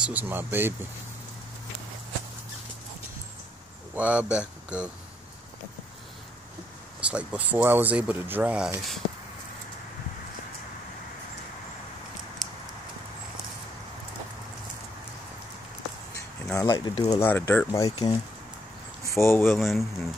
This was my baby. A while back ago. It's like before I was able to drive. You know, I like to do a lot of dirt biking, four wheeling, and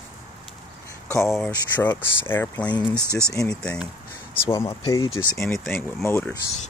cars, trucks, airplanes, just anything. That's why my page is anything with motors.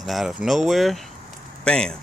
And out of nowhere, bam.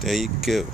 There you go.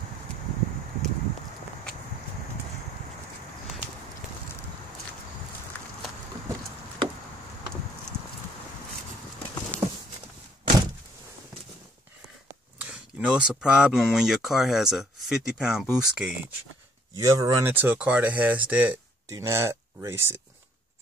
You know it's a problem when your car has a 50 pound boost gauge. You ever run into a car that has that? Do not race it.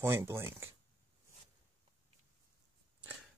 Point blank.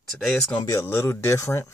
Today it's gonna be a little different.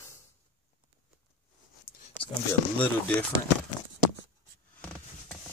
It's gonna be a little different.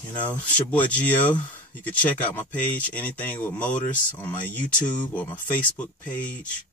You know, it's your boy Geo. You can check out my page, anything with motors, on my YouTube or my Facebook page.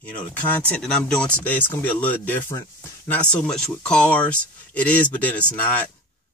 You know, the content that I'm doing today it's gonna be a little different. Not so much with cars. It is, but then it's not.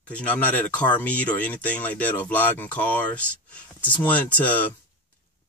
Cause you know, I'm not at a car meet or anything like that or vlogging cars. I just wanted to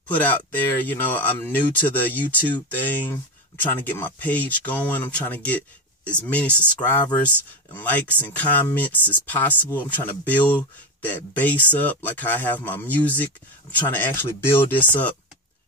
put out there, you know, I'm new to the YouTube thing. I'm trying to get my page going. I'm trying to get as many subscribers and likes and comments as possible. I'm trying to build that base up like I have my music. I'm trying to actually build this up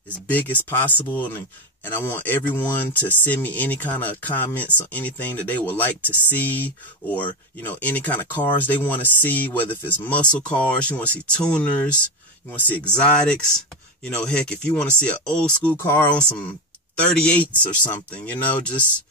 as big as possible and and I want everyone to send me any kind of comments or anything that they would like to see or you know any kind of cars they want to see whether if it's muscle cars, you want to see tuners, you want to see exotics, you know, heck if you want to see an old school car on some 38s or something, you know, just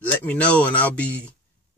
let me know and I'll be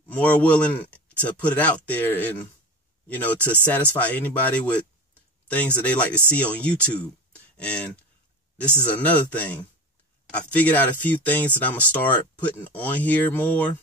more willing to put it out there and, you know, to satisfy anybody with things that they like to see on YouTube. And this is another thing. I figured out a few things that I'm to start putting on here more.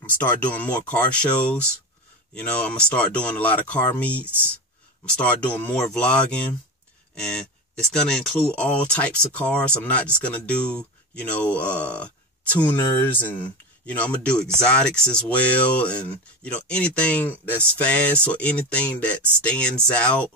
I'm start doing more car shows. You know, I'm to start doing a lot of car meets. I'm start doing more vlogging. And it's going to include all types of cars. I'm not just going to do, you know, uh, tuners and, you know, I'm going to do exotics as well. And, you know, anything that's fast or anything that stands out.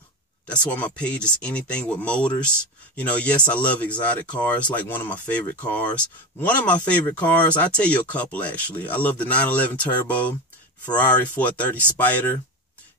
That's why my page is anything with motors. You know, yes, I love exotic cars, like one of my favorite cars. One of my favorite cars, I'll tell you a couple actually. I love the 911 Turbo, Ferrari 430 Spider.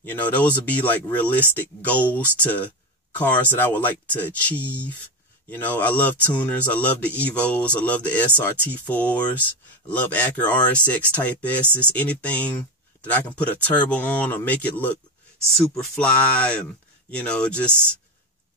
You know, those would be like realistic goals to cars that I would like to achieve. You know, I love tuners. I love the Evos. I love the SRT4s. I love Acura RSX Type S's. Anything that I can put a turbo on or make it look super fly and, you know, just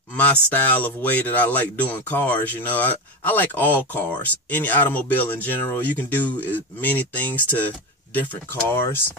my style of way that I like doing cars. You know, I, I like all cars, any automobile in general. You can do uh, many things to different cars.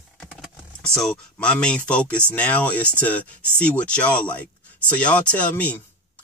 So my main focus now is to see what y'all like. So y'all tell me,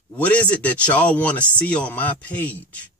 what is it that y'all want to see on my page?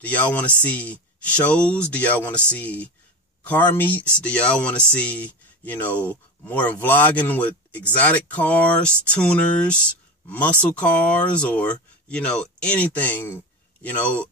Do y'all want to see shows? Do y'all want to see car meets? Do y'all want to see, you know, more vlogging with exotic cars, tuners, muscle cars, or, you know, anything? You know,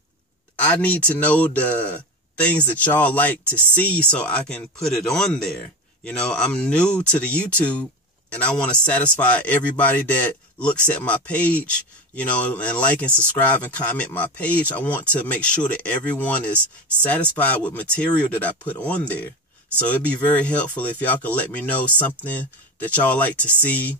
I need to know the things that y'all like to see so I can put it on there. You know, I'm new to the YouTube and I want to satisfy everybody that looks at my page, you know, and like and subscribe and comment my page. I want to make sure that everyone is satisfied with material that I put on there. So it'd be very helpful if y'all could let me know something that y'all like to see,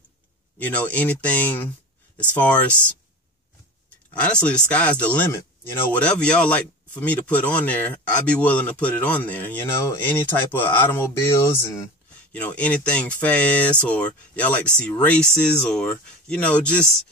you know, anything as far as honestly, the sky's the limit. You know, whatever y'all like for me to put on there, I'd be willing to put it on there. You know, any type of automobiles and you know anything fast, or y'all like to see races, or you know just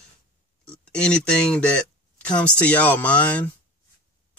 anything that comes to y'all mind.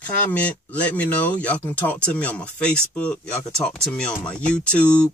Comment, let me know. Y'all can talk to me on my Facebook. Y'all can talk to me on my YouTube.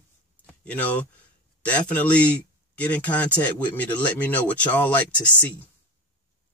You know, definitely get in contact with me to let me know what y'all like to see.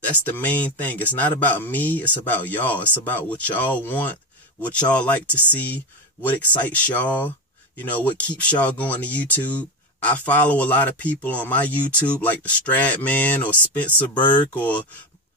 That's the main thing. It's not about me, it's about y'all. It's about what y'all want, what y'all like to see, what excites y'all, you know, what keeps y'all going to YouTube. I follow a lot of people on my YouTube like the Stradman or Spencer Burke or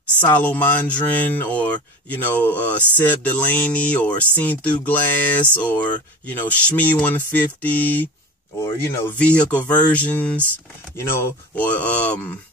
Salomondrin or, you know, uh, Seb Delanney or Seen Through Glass or, you know, Shmee 150 or, you know, Vehicle Virgins, you know, or, um,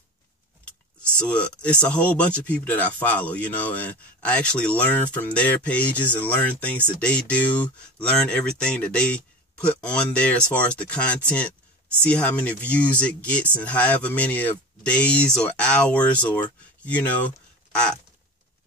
so uh, it's a whole bunch of people that I follow, you know, and I actually learn from their pages and learn things that they do, learn everything that they put on there as far as the content, see how many views it gets and however many of days or hours or, you know, I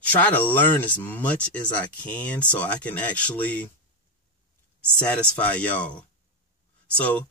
try to learn as much as I can so I can actually satisfy y'all. So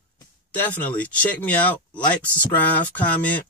definitely check me out, like, subscribe, comment.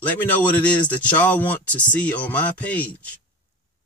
Let me know what it is that y'all want to see on my page.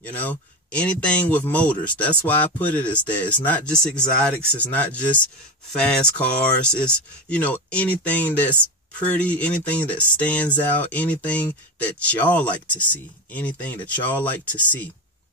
You know, anything with motors. That's why I put it as that. It's not just exotics. It's not just fast cars. It's, you know, anything that's pretty, anything that stands out, anything that y'all like to see, anything that y'all like to see.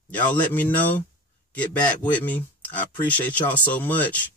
Y'all let me know. Get back with me. I appreciate y'all so much.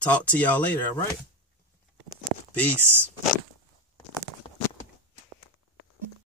Talk to y'all later, all right? Peace.